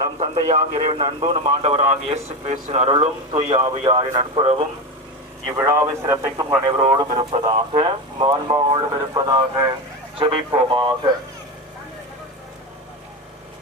நம் தந்தையாம் இறைவன் அன்பும் நம் ஆண்டவராக இயேசு கிறிஸ்தின் அருளும் தூய் ஆவியாரின் நட்புறவும் இவ்விழாவை சிறப்பிக்கும் அனைவரோடும் இருப்பதாக மான்மாவோடும் இருப்பதாக ஜெபிப்போமாக.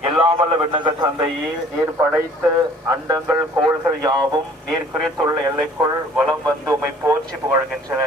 எல்லாமல்ல வல்ல விண்ணக தந்தையே நீர் படைத்த அண்டங்கள் கோள்கள் யாவும் நீர் குறித்துள்ள எல்லைக்குள் வலம் வந்து உம்மை போற்றி புகழ்கின்றன.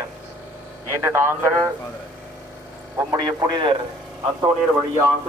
இன்று நாங்கள் உம்முடைய புனிதர் அந்தோனியர் வழியாக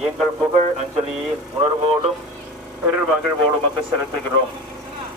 எங்கள் புகழ் அஞ்சலியை உணர்வோடும் பெருமகிழ்வோடும் மக்கள் செலுத்துகிறோம்.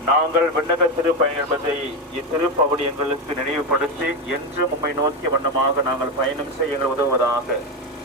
நாங்கள் விண்ணக திருப்பயணம் என்பதை இத்திருப்பவடி எங்களுக்கு நினைவுபடுத்தி என்றும் உம்மை நோக்கிய வண்ணமாக நாங்கள் பயணம் செய்ய எங்கள் உதவுவதாக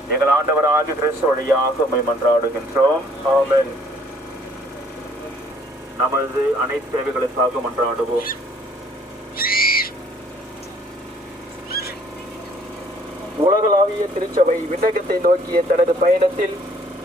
எங்கள் ஆண்டவராகி கிறிஸ்து வழியாக உண்மை மன்றாடுகின்றோம். ஆமென். நமது அனைத்து தேவைகளுக்காக மன்றாடுவோம். உலகளாவிய திருச்சபை விண்ணகத்தை நோக்கிய தனது பயணத்தில்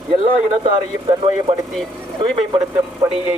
எல்லா இனத்தாரையும் தன்வயப்படுத்தி தூய்மைப்படுத்தும் பணியை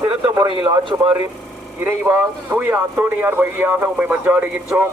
சிறந்த முறையில் ஆற்றுமாறு இறைவா தூய அத்தோணியார் வழியாக உம்மை மன்றாடுகின்றோம்.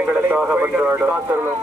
எங்களுக்காக மன்றாடும்.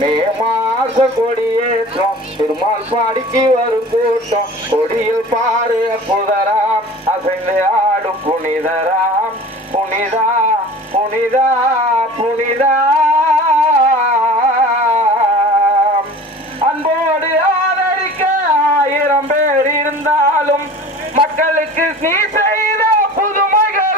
மே மாச கொடியேற்றம் திருமால் பாடிக்கு வரும் கூட்டம் கொடியில் பாரு புதராம் அசைந்து ஆடும் புனிதராம் புனிதா புனிதா புனிதா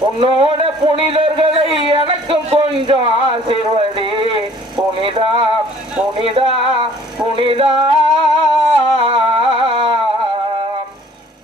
உன்னோட புனிதர்களை எனக்கும் கொஞ்சம் ஆசிர்வதி. புனிதா புனிதா புனிதா.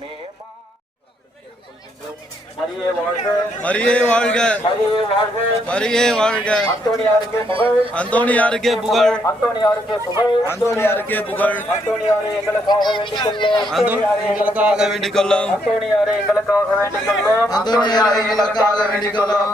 மேமா. மரியே வாழ்க. மரியே வாழ்க. மரியே வாழ்க. மரியே அந்தோணியாருக்கே புகழ். அந்தோணியாருக்கே புகழ். எங்களுக்காக வேண்டிக் கொள்ளும் அந்தோணியாரை எங்களுக்காக வேண்டிக் கொள்ளும் Thank you வேண்டிக் கொள்ளும் அந்தோணியாரை எங்களுக்காக வேண்டிக் கொள்ளும்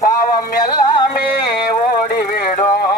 பாவம் எல்லாமே ஓடிவிடும்.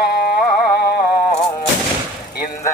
இந்த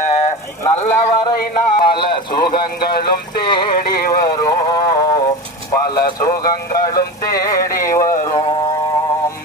நல்லவரை நான் பல சுகங்களும் தேடி வரும். பல சுகங்களும் தேடி வரும்.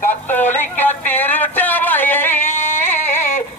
கத்தோலிக்க திருச்சபையை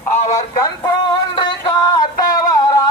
அவர் கண் போன்று காத்தவரா.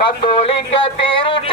கத்தோலிக்க திருச்ச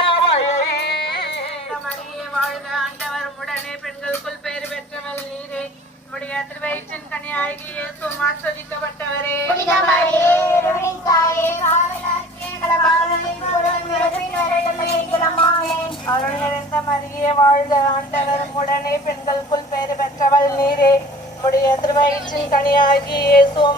வரையில் வைக்கிறோம். ஆமென். அருள் நிறைந்த மரியே வாழ்க ஆண்டவர் உடனே பெண்களுக்குள் பேர் பெற்றவள் நீரே உம்முடைய திருவயிற்றின் கனியாகி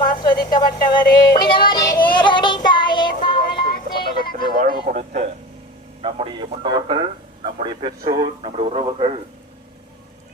ஆஸ்வதிக்கப்பட்டவரே வாழ்வு கொடுத்த நம்முடைய முன்னோர்கள் நம்முடைய பெற்றோர் நம்முடைய உறவுகள்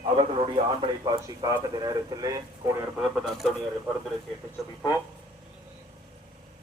அவர்களுடைய ஆண்மனை பாட்சிக்காக காப்பது நேரத்திலே கோடியர் முதற்பது அந்தோணியரை பரிந்துரை கேட்டு சபிப்போம்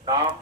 நாம்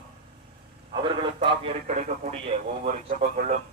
அவர்களுக்காக கிடைக்கக்கூடிய ஒவ்வொரு ஜபங்களும்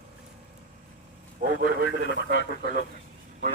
ஒவ்வொரு வேண்டுதலும் மன்றாட்டுகளும்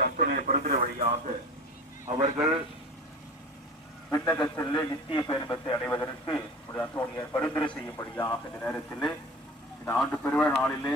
அத்தனை பரிந்துரை வழியாக அவர்கள் விண்ணகத்திலே நித்திய பேரின்பத்தை அடைவதற்கு ஒரு பரிந்துரை செய்யும்படியாக இந்த நேரத்திலே இந்த ஆண்டு பெருவிழா நாளிலே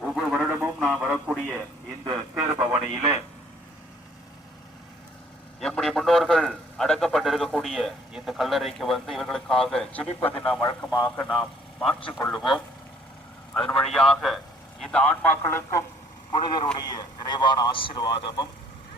ஒவ்வொரு வருடமும் நான் வரக்கூடிய இந்த தேர் பவனியிலே நம்முடைய முன்னோர்கள் அடக்கப்பட்டிருக்கக்கூடிய இந்த கல்லறைக்கு வந்து இவர்களுக்காக ஜெபிப்பதை நாம் வழக்கமாக நாம் மாற்றிக் கொள்ளுவோம். அதன் வழியாக இந்த ஆன்மாக்களுக்கும் புனிதருடைய நிறைவான ஆசீர்வாதமும்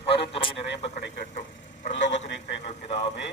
பரிந்துரை நிறைவு கிடைக்கட்டும். பரலோகத்தில் எங்கள் பிதாவே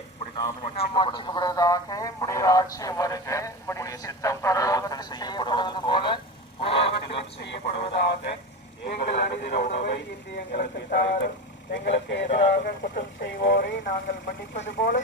சித்தம் பரலோகத்தில் செய்யப்படுவது போல பூலோகத்திலும் செய்யப்படுவதாக. எங்கள் அனுதின உணவை இன்று எங்களுக்கு தாரும் எங்களுக்கு எதிராக குற்றம் செய்வோரை நாங்கள் மன்னிப்பது போல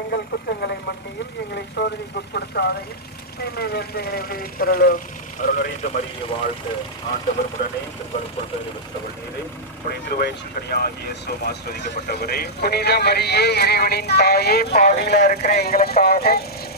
எங்கள் குற்றங்களை மன்னியும் எங்களை சோதனைக்கு உட்படுத்தாதையும் தீமையிலிருந்து எங்களை விடுவித்தரலும் அருளறிந்த மரியை வாழ்க. ஆண்டவர் உடனே பெயர் பெற்றவள் நீரே. உடைய திருவயிற்றுக்கணியாகிய இயேசுவும் ஆஸ்வதிக்கப்பட்டவரே புனித மரியே இறைவனின் தாயே பாவிகளா இருக்கிற எங்களுக்காக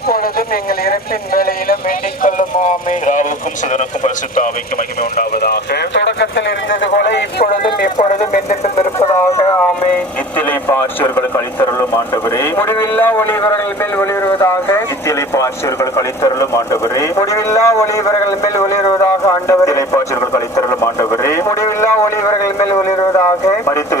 இப்பொழுதும் எங்கள் இறப்பின் வேலையிலும் வேண்டிக் கொள்ளும் பிதாவுக்கும் சுதனுக்கும் பரிசுத்த ஆவிக்கும் மகிமை உண்டாவதாக. தொடக்கத்தில் இருந்தது போல இப்பொழுதும் எப்பொழுதும் என்றென்றும் இருப்பதாக ஆமே நித்திலை பாட்சியர்களுக்கு அளித்தருளும் ஆண்டவரே. முடிவில்லா ஒளி இவர்கள் மேல் ஒளிருவதாக. நித்திலை பாட்சியர்களுக்கு அளித்தருளும் ஆண்டவரே. முடிவில்லா ஒளி இவர்கள் மேல் ஒளிருவதாக ஆண்டவரே. நித்திலை பாட்சியர்களுக்கு அளித்தருளும் ஆண்டவரே. முடிவில்லா ஒளி இவர்கள் மேல் ஒளிருவதாக. மரித்த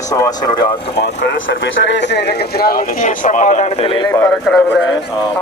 விசுவாசிகளுடைய ஆத்துமாக்கள் சர்வேஸ்வர சர்வேஸ்வர இயக்கத்தினால் நித்திய சமாதானத்தில் இலை பறக்கிறது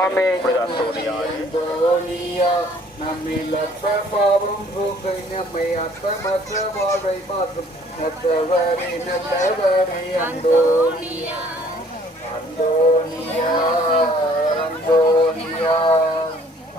ஆமே அந்தோனியா நம்மில் அற்பமாவும் பூங்கை நம்மை அற்பமற்ற வாழ்வை மாற்றும் நல்லவரே. நல்லவரே அந்தோனியா அந்தோனியா அந்தோனியா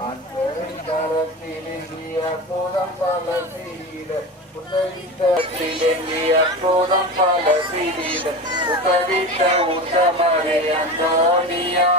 அந்தரிகரத்திலே அற்புதம் பல செய்த உதவித்தத்திலே அற்புதம் பல செய்த உதவித்த உத்தமரே அந்தோனியா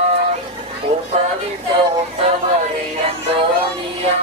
உபவித்த உத்தமரே அந்தோனியா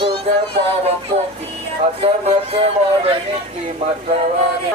சுக பாவம் போக்கி அத்தமற்ற வாழ நீக்கி மற்றவரே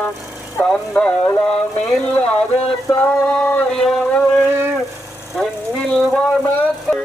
தன்னளமில்லாத தாயவள் விண்ணில் வளர்த்த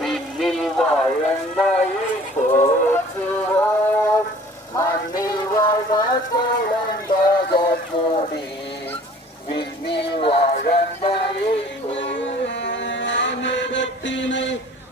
விண்ணில் வாழ்ந்தாயை போற்றுவோம் மண்ணில் வாழ்ந்தாக கூடி விண்ணில் வாழ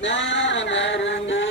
ஞான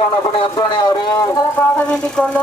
வாழ்வு கொடுக்கிறோம் அப்படி அந்தோனியாரு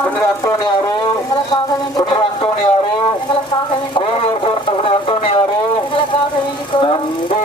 புனித அந்தோனியாரு புனித அந்தோனியாரு கோவில் போட்டு அப்படி அந்தோனியாரு நம்பி